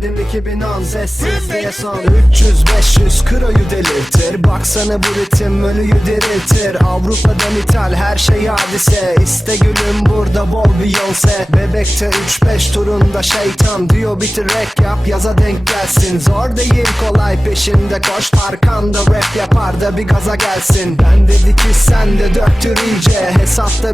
geldim 2010 sessiz diye son 300-500 kroyu delirtir. Baksana bu ritim ölüyü diriltir. Avrupa'dan ithal her şey hadise. İste gülüm burada bol Beyoncé. Bebekte 3-5 turunda şeytan. Diyor bitir rap yap yaza denk gelsin. Zor değil kolay peşinde koş. Arkanda rap yapar da bir gaza gelsin. Ben dedi ki sen de döktür iyice. Hesapta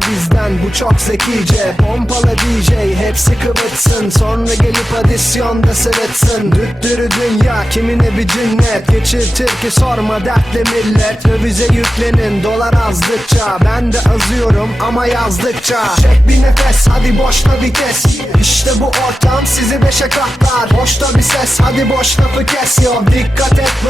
bizden bu çok zekice. Pompala DJ hepsi kıvırtsın Sonra gelip adisyonda sırıtsın Düttürü dünya kimine bir cinnet. Geçirtir ki sorma dertli millet. Dövize yüklenin dolar azdıkça. Ben de azıyorum ama yazdıkça. Çek bir nefes hadi boşta vites İşte bu ortam sizi beşe katlar. Boşta bir ses hadi boş lafı kes. Yo Dikkat et bu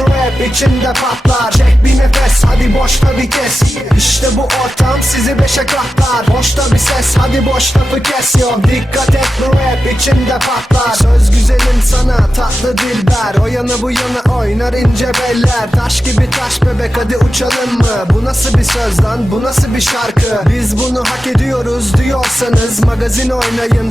rap içinde patlar. Çek bir nefes hadi boşta vites İşte bu ortam sizi beşe katlar. Boşta bir ses hadi boş lafı kes. Yo Dikkat et bu rap içinde patlar. Söz güzelim sana tatlı dilber. O yana bu yana oynar ince beller. Taş gibi taş bebek hadi uçalım mı? Bu nasıl bir söz lan? Bu nasıl bir şarkı? Biz bunu hak ediyoruz diyorsanız Magazin oynayın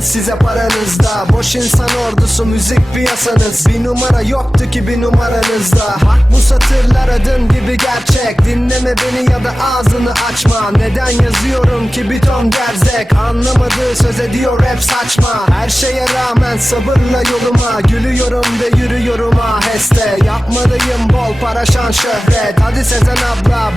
size paranızda. Boş insan ordusu müzik piyasanız. Bir numara yoktu ki bir numaranızda. Bak bu satırlar adım gibi gerçek. Dinleme beni ya da ağzını açma. Neden yazıyorum ki bir ton gerzek? Anlamadığı söz ediyor rap saçma. Her şeye rağmen sabırla yoluma Gülüyorum ve yürüyorum aheste Yapmalıyım bol para şan şöhret. Hadi Sezen abla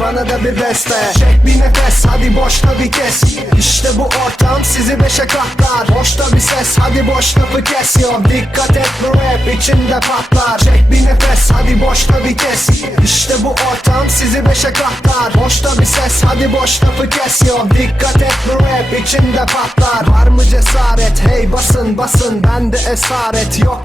bana da bir beste. Çek bir nefes hadi boşta bir kes. İşte bu ortam sizi beşe katlar. Boşta bir ses hadi boş lafı kes. Yo Dikkat et bu rap içinde patlar. Çek bir nefes hadi boşta bir kes. İşte bu ortam sizi beşe katlar. Boşta bir ses hadi boş lafı kes. Yo Dikkat et bu rap içinde patlar. Var mı cesaret? Hey basın basın. Bende esaret. Yok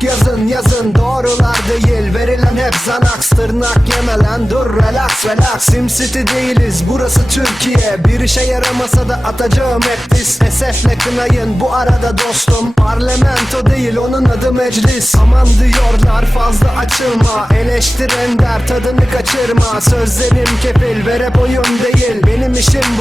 yazın yazın. Doğrular değil verilen hep zanaks Tırnak yeme dur relax relax. Simcity değiliz burası Türkiye. Bir işe yaramasa da atacağım hep diss Esefle kınayın bu arada dostum. Parlamento değil onun adı meclis. Aman diyorlar fazla açılma. Eleştiren der tadını kaçırma. Sözlerim kefil ve rap oyun değil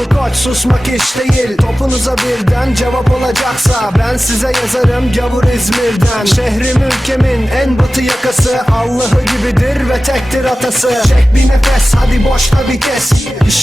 bu koç susmak iş değil. Topunuza birden cevap olacaksa Ben size yazarım gavur İzmir'den. Şehrim ülkemin en batı yakası Allah'ı gibidir ve tektir atası. Çek bir nefes hadi boşta bir kes. İşte